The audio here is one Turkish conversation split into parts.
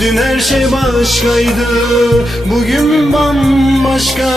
Dün her şey başkaydı Bugün bambaşka.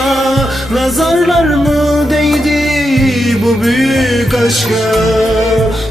Nazarlar mı değdi bu büyük aşka?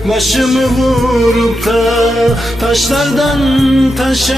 Başımı vurup da Taşlardan taşa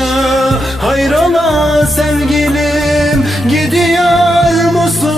Hayrola sevgilim Gidiyor musun?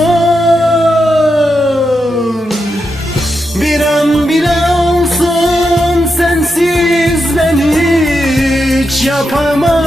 Bir an bile olsun sensiz ben hiç yapamam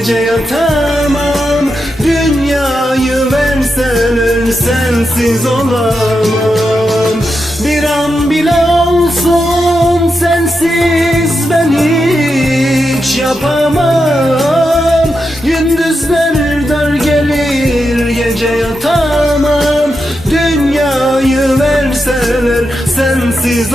gece yatamam. Dünyayı versen sensiz olamam. Bir an bile olsun sensiz ben hiç yapamam. Gündüzler dar gelir gece yatamam. Dünyayı verseler sensiz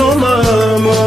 olamam.